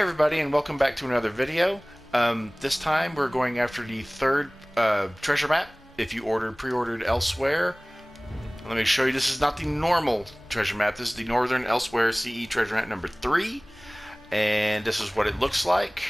everybody, and welcome back to another video. Um, this time we're going after the third uh, treasure map. If you ordered, pre-ordered Elsweyr, let me show you. This is not the normal treasure map. This is the Northern Elsweyr CE treasure map number three, and this is what it looks like.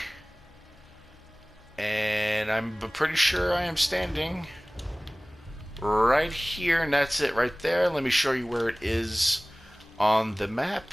And I'm pretty sure I am standing right here, and that's it right there. Let me show you where it is on the map.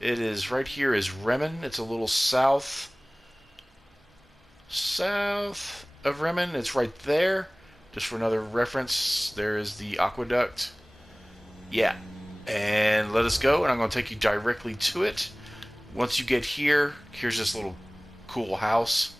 It is right here is Rimmen. It's a little south south of Rimmen. It's right there. Just for another reference, there is the aqueduct. Yeah. And let us go, and I'm going to take you directly to it. Once you get here, here's this little cool house.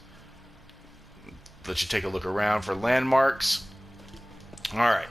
Let you take a look around for landmarks. Alright.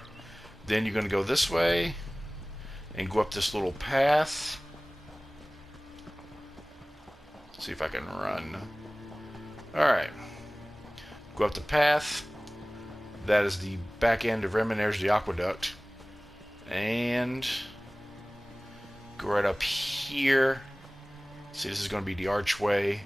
Then you're going to go this way and go up this little path. See if I can run. Alright. Go up the path. That is the back end of Rimmen. There's the aqueduct. And go right up here. See, this is going to be the archway.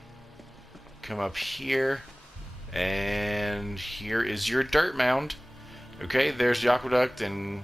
Come up here. And here is your dirt mound. Okay, there's the aqueduct, and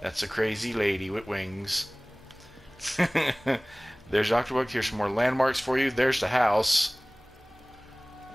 that's a crazy lady with wings. There's Aqueduct. Here's some more landmarks for you. There's the house.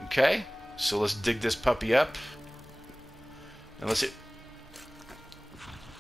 Okay, so let's dig this puppy up. And let's hit...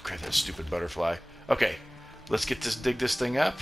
Crap, that stupid butterfly. Okay, let's get this, dig this thing up.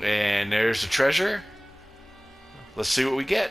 And there's the treasure. Let's see what we get.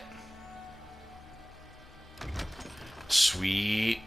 Sweet.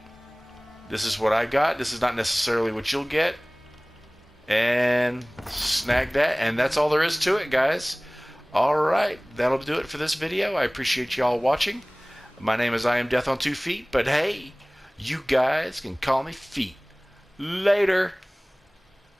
This is what I got. This is not necessarily what you'll get and snag that and that's all there is to it guys. All right that'll do it for this video. I appreciate y'all watching. My name is i am death on two feet but hey you guys can call me feet. Later.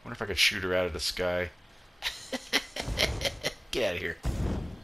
Wonder if i could shoot her out of the sky. Get out of here.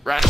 Run